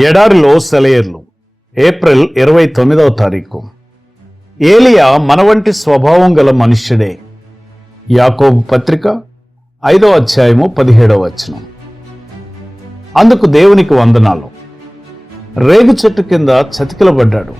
ఎడారిలో సెలయర్లు. ఏప్రిల్ ఇరవై తొమ్మిదవ తారీఖు. ఏలియా మన వంటి స్వభావం గల మనుష్యుడే. యాకోబు పత్రిక ఐదవ అధ్యాయము పదిహేడవ వచనం. అందుకు దేవునికి వందనాలు. రేగు చెట్టు కింద చతికిలబడ్డాడు.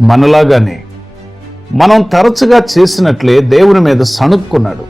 మనలాగానే మనం తరచుగా చేసినట్లే దేవుని మీద సణుక్కున్నాడు.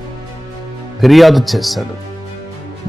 ఫిర్యాదు చేశాడు.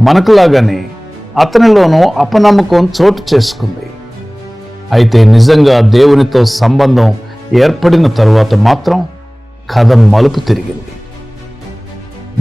మనకులాగానే అతనిలోనూ అపనమ్మకం చోటు చేసుకుంది. అయితే నిజంగా దేవునితో సంబంధం ఏర్పడిన తరువాత మాత్రం కథ మలుపు తిరిగింది.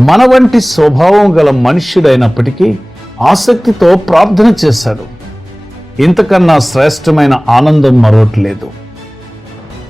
మన వంటి స్వభావం గల మనుష్యుడైనప్పటికీ ఆసక్తితో ప్రార్థన చేశాడు. ఇంతకన్నా శ్రేష్టమైన ఆనందం మరొకటి లేదు.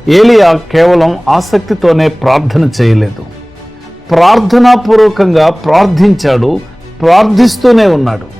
ఏలియా కేవలం ఆసక్తితోనే ప్రార్థన చేయలేదు. ప్రార్థనాపూర్వకంగా ప్రార్థించాడు ప్రార్థిస్తూనే ఉన్నాడు.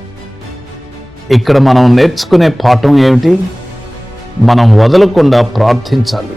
ఇక్కడ మనం నేర్చుకునే పాఠం ఏమిటి? మనం వదలకుండా ప్రార్థించాలి.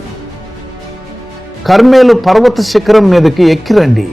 కర్మేలు పర్వత శిఖరం మీదకి ఎక్కిరండి.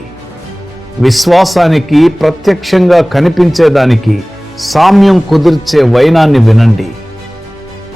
విశ్వాసానికి ప్రత్యక్షంగా కనిపించేదానికి సామ్యం కుదిర్చే వైనాన్ని వినండి.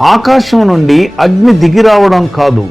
ఆకాశం నుండి అగ్ని దిగిరావడం కాదు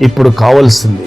ఇప్పుడు కావలసింది.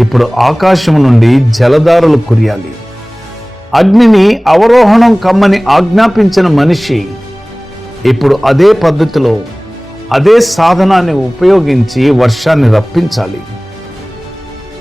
ఇప్పుడు ఆకాశం నుండి జలధారలు కురియాలి. అగ్నిని అవరోహణం కమ్మని ఆజ్ఞాపించిన మనిషి ఇప్పుడు అదే పద్ధతిలో అదే సాధనాన్ని ఉపయోగించి వర్షాన్ని రప్పించాలి.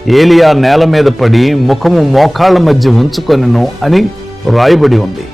ఏలియా నేల మీద పడి ముఖము మోకాళ్ళ మధ్య ఉంచుకొనెను అని రాయబడి ఉంది.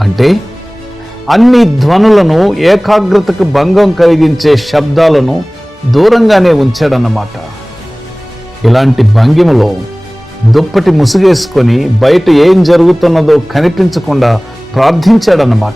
అంటే అన్ని ధ్వనులను ఏకాగ్రతకు భంగం కలిగించే శబ్దాలను దూరంగానే ఉంచాడన్నమాట. ఇలాంటి భంగిమలో దుప్పటి ముసుగేసుకొని బయట ఏం జరుగుతున్నదో కనిపించకుండా ప్రార్థించాడన్నమాట.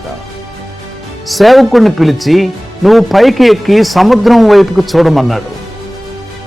సేవకుడిని పిలిచి నువ్వు పైకి ఎక్కి సముద్రం వైపుకు చూడమన్నాడు.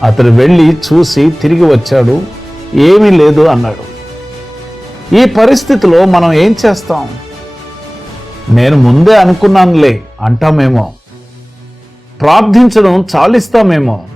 అతడు వెళ్ళి చూసి తిరిగి వచ్చాడు. ఏమీ లేదు అన్నాడు. ఈ పరిస్థితిలో మనం ఏం చేస్తాం? నేను ముందే అనుకున్నానులే అంటామేమో. ప్రార్థించడం చాలిస్తామేమో.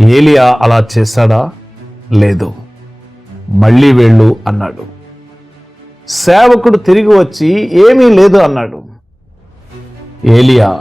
ఏలియా అలా చేశాడా? లేదు. మళ్ళీ వెళ్ళు అన్నాడు. సేవకుడు తిరిగి వచ్చి ఏమీ లేదు అన్నాడు. ఏలియా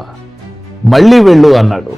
మళ్ళీ వెళ్ళు అన్నాడు.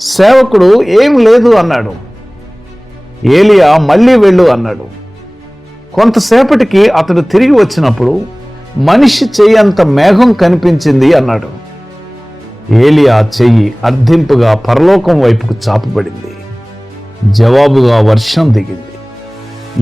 సేవకుడు ఏం లేదు అన్నాడు. ఏలియా మళ్ళీ వెళ్ళు అన్నాడు. కొంతసేపటికి అతడు తిరిగి వచ్చినప్పుడు మనిషి చెయ్యంత మేఘం కనిపించింది అన్నాడు. ఏలియా చెయ్యి అర్ధింపుగా పరలోకం వైపుకు చాపబడింది. జవాబుగా వర్షం దిగింది.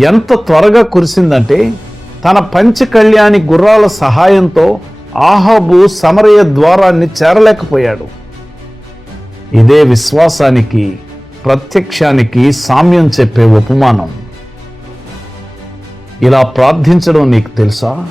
ఎంత త్వరగా కురిసిందంటే తన పంచకళ్యాణి గుర్రాల సహాయంతో ఆహాబు సమరయ ద్వారాన్ని చేరలేకపోయాడు. ఇదే విశ్వాసానికి ప్రత్యక్షానికి సామ్యం చెప్పే ఉపమానం. ఇలా ప్రార్థించడం నీకు తెలుసా?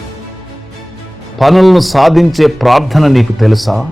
పనులను సాధించే ప్రార్థన నీకు తెలుసా?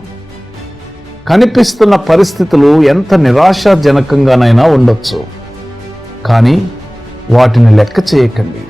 కనిపిస్తున్న పరిస్థితులు ఎంత నిరాశాజనకంగానైనా ఉండొచ్చు. కానీ వాటిని లెక్క చేయకండి.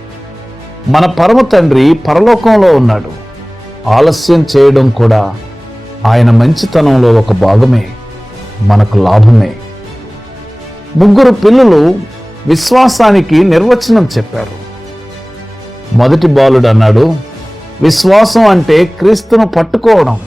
మన పరమ తండ్రి పరలోకంలో ఉన్నాడు. ఆలస్యం చేయడం కూడా ఆయన మంచితనంలో ఒక భాగమే మనకు లాభమే. ముగ్గురు పిల్లలు విశ్వాసానికి నిర్వచనం చెప్పారు. మొదటి బాలుడు అన్నాడు విశ్వాసం అంటే క్రీస్తును పట్టుకోవడం.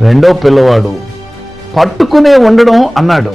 రెండో పిల్లవాడు పట్టుకునే ఉండడం అన్నాడు.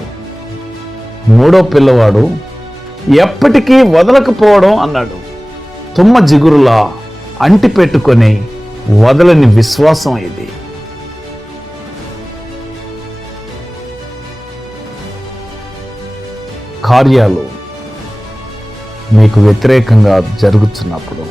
మూడో పిల్లవాడు ఎప్పటికీ వదలకపోవడం అన్నాడు. తుమ్మ జిగురులా అంటి పెట్టుకొని వదలని విశ్వాసం ఇది. కార్యాలు మీకు వ్యతిరేకంగా జరుగుతున్నప్పుడు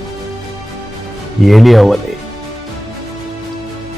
ఏలి అవ్వలే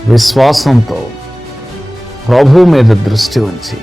విశ్వాసంతో ప్రభు మీద దృష్టి ఉంచి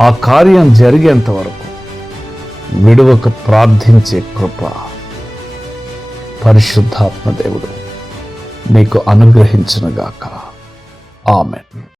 ఆ కార్యం జరిగేంత వరకు విడువక ప్రార్థించే కృప పరిశుద్ధాత్మ దేవుడు మీకు అనుగ్రహించునుగాక. ఆమెన్.